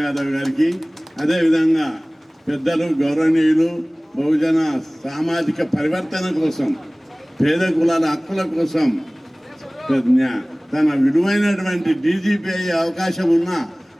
యాదవ్ గారికి. అదేవిధంగా పెద్దలు గౌరవనీయులు బహుజన సామాజిక పరివర్తన కోసం పేద కులాల హక్కుల కోసం ప్రజ్ఞ తన విలువైనటువంటి డీజీపీ అయ్యే అవకాశం ఉన్న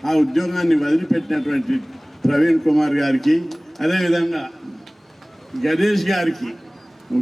ఆ ఉద్యోగాన్ని వదిలిపెట్టినటువంటి ప్రవీణ్ కుమార్ గారికి అదేవిధంగా గణేష్ గారికి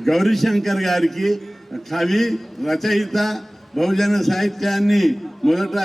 గౌరీశంకర్ గారికి కవి రచయిత బహుజన సాహిత్యాన్ని మొదట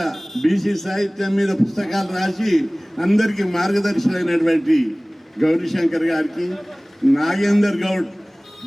బీసీ సాహిత్యం మీద పుస్తకాలు రాసి అందరికీ మార్గదర్శులైనటువంటి గౌరీశంకర్ గారికి నాగేందర్ గౌడ్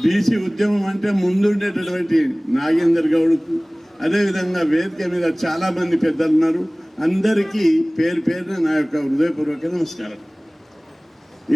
బీసీ ఉద్యమం అంటే ముందుండేటటువంటి నాగేందర్ గౌడ్కు అదేవిధంగా వేదిక మీద చాలామంది పెద్దలు ఉన్నారు. అందరికీ పేరు పేరున నా యొక్క హృదయపూర్వక నమస్కారం.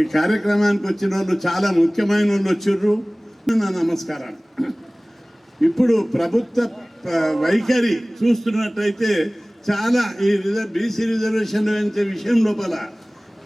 ఈ కార్యక్రమానికి వచ్చిన వాళ్ళు చాలా ముఖ్యమైన వాళ్ళు వచ్చిర్రు. నా నమస్కారాలు. ఇప్పుడు ప్రభుత్వ వైఖరి చూస్తున్నట్టయితే చాలా ఈ రిజర్వ్ బీసీ రిజర్వేషన్ పెంచే విషయం లోపల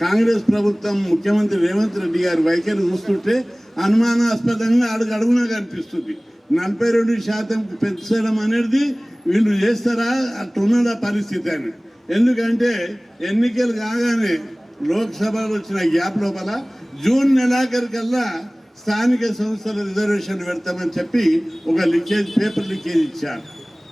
కాంగ్రెస్ ప్రభుత్వం ముఖ్యమంత్రి రేవంత్ రెడ్డి గారి వైఖరి చూస్తుంటే అనుమానాస్పదంగా అడుగు అడుగునా కనిపిస్తుంది. నలభై రెండు శాతం పెంచడం అనేది వీళ్ళు చేస్తారా? అట్టున్నదా పరిస్థితి అని. ఎందుకంటే ఎన్నికలు కాగానే లోక్సభలో వచ్చిన గ్యాప్ లోపల జూన్ నెలాఖరికల్లా స్థానిక సంస్థల రిజర్వేషన్ పెడతామని చెప్పి ఒక లీకేజ్ పేపర్ లీకేజ్ ఇచ్చాను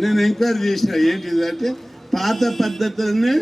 నేను ఎంక్వైరీ చేసిన ఏంటిదంటే పాత పద్ధతులనే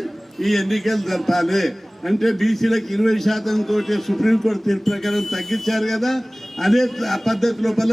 ఈ ఎన్నికలు జరపాలి. అంటే బీసీలకు ఇరవై శాతం తోటి సుప్రీంకోర్టు తీర్పు ప్రకారం తగ్గించారు కదా అదే ఆ పద్ధతి లోపల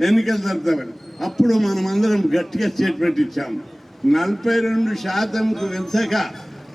ఎన్నికలు జరుపుతామని. అప్పుడు మనం అందరం గట్టిగా స్టేట్మెంట్ ఇచ్చాము. నలభై రెండు శాతంకు వెంచక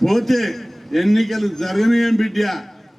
పోతే ఎన్నికలు జరగనీయం బిడ్డ.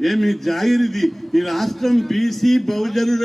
ఏమి జాగిరిది ఈ రాష్ట్రం బీసీ బహుజనుల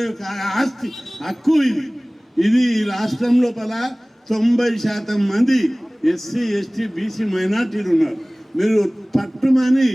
ఆస్తి హక్కు ఇది. ఇది ఈ రాష్ట్రం లోపల తొంభై శాతం మంది ఎస్సీ ఎస్టీ బీసీ మైనార్టీలు ఉన్నారు. మీరు పట్టుమని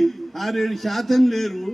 ఆరేడు శాతం లేరు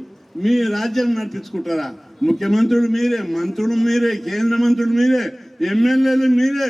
మీ రాజ్యం నడిపించుకుంటారా? ముఖ్యమంత్రులు మీరే మంత్రులు మీరే కేంద్ర మంత్రులు మీరే ఎమ్మెల్యేలు మీరే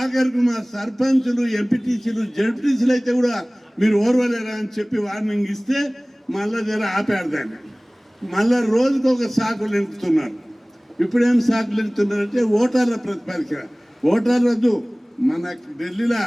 ఆఖరికి మా సర్పంచులు ఎంపీటీసీలు జడ్పీటీసీలు అయితే కూడా మీరు ఓర్వలేరా అని చెప్పి వార్నింగ్ ఇస్తే మళ్ళా జర ఆపేడదాన్ని మళ్ళా రోజుకు ఒక సాకులు నింపుతున్నారు. ఇప్పుడేం సాకులు నింపుతున్నారంటే ఓటర్ల ప్రతిపాదిక ఓటర్లు వద్దు మన ఢిల్లీలో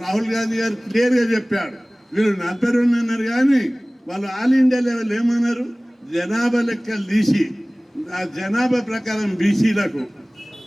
రాహుల్ గాంధీ గారు క్లియర్గా చెప్పాడు. వీళ్ళు నలభై రెండు అన్నారు కానీ వాళ్ళు ఆల్ ఇండియా లెవెల్ ఏమన్నారు? జనాభా లెక్కలు తీసి ఆ జనాభా ప్రకారం బీసీలకు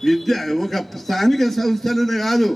విద్య ఒక స్థానిక సంస్థలనే కాదు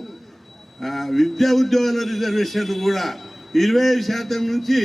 విద్యా ఉద్యోగాల రిజర్వేషన్ కూడా ఇరవై ఐదు శాతం నుంచి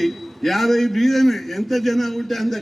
యాభై మీదనే ఎంత జనాభా ఉంటే అంత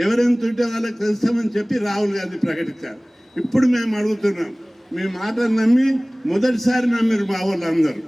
ఎవరెంత ఉంటే వాళ్ళకి తెలుస్తామని చెప్పి రాహుల్ గాంధీ ప్రకటించారు. ఇప్పుడు మేము అడుగుతున్నాం. మీ మాట నమ్మి మొదటిసారి నమ్మిరు మా వాళ్ళు అందరూ.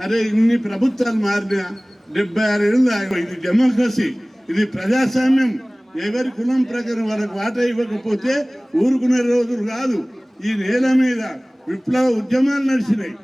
అరే ఇన్ని ప్రభుత్వాలు మారినా డెబ్బై ఆరు ఏళ్ళు ఇది డెమోక్రసీ ఇది ప్రజాస్వామ్యం. ఎవరి కులం ప్రకారం వాళ్ళకి వాటా ఇవ్వకపోతే ఊరుకునే రోజులు కాదు. ఈ నేల మీద విప్లవ ఉద్యమాలు నడిచినాయి.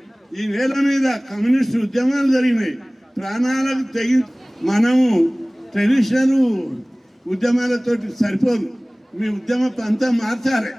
ఈ నేల మీద కమ్యూనిస్ట్ ఉద్యమాలు జరిగినాయి. ప్రాణాలకు తెగి మనము ట్రెడిషనల్ ఉద్యమాలతో సరిపోదు. మీ ఉద్యమ అంతా మార్చాలి.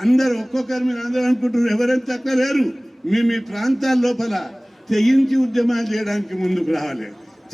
అందరు ఒక్కొక్కరు మీరు అందరూ అనుకుంటున్నారు ఎవరైనా తక్కువ లేరు మీ మీ ప్రాంతాల లోపల తెగించి ఉద్యమాలు చేయడానికి ముందుకు రావాలి.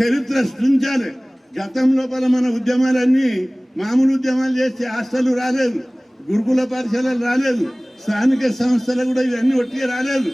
చరిత్ర సృష్టించాలి గతం లోపల మన ఉద్యమాలన్నీ మామూలు ఉద్యమాలు చేస్తే హాస్టల్ రాలేదు గురుకుల పాఠశాలలు రాలేదు స్థానిక సంస్థలు కూడా ఇవన్నీ ఒట్టిగా రాలేదు.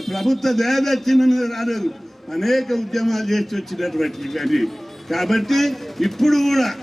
ప్రభుత్వ దయాదక్షిణ మీద రాలేదు. అనేక ఉద్యమాలు చేసి వచ్చినటువంటి ఇవన్నీ. కాబట్టి ఇప్పుడు కూడా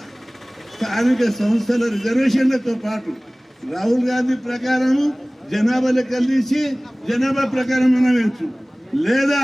స్థానిక సంస్థల రిజర్వేషన్లతో పాటు రాహుల్ గాంధీ ప్రకారము జనాభా లెక్కలు తీసి జనాభా ప్రకారం మనం వేయచ్చు. లేదా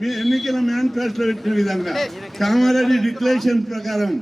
మీ ఎన్నికల మేనిఫెస్టో పెట్టిన విధంగా కామారెడ్డి డిక్లరేషన్ ప్రకారం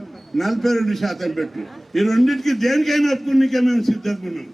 నలభై రెండు శాతం పెట్టు. ఈ రెండింటికి దేనికైనా ఒప్పుకునికే మేము సిద్ధంగా ఉన్నాం.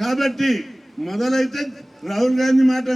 కాబట్టి మొదలైతే రాహుల్ గాంధీ మాట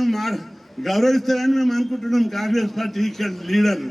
గౌరవిస్తారని మేము అనుకుంటున్నాం. కాంగ్రెస్ పార్టీ ఇక్కడ లీడర్.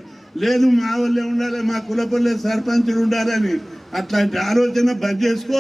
లేదు మా వాళ్ళే ఉండాలి మా కులపల్లె సర్పంచులు ఉండాలని అట్లాంటి ఆలోచన బంద్ చేసుకో.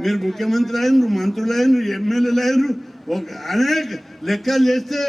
మీరు ముఖ్యమంత్రి అయినరు మంత్రులు అయినరు ఎమ్మెల్యేలు అయినరు ఒక అనేక లెక్కలు చేస్తే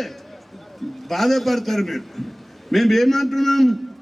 బాధపడతారు మీరు. మేము ఏమంటున్నాం?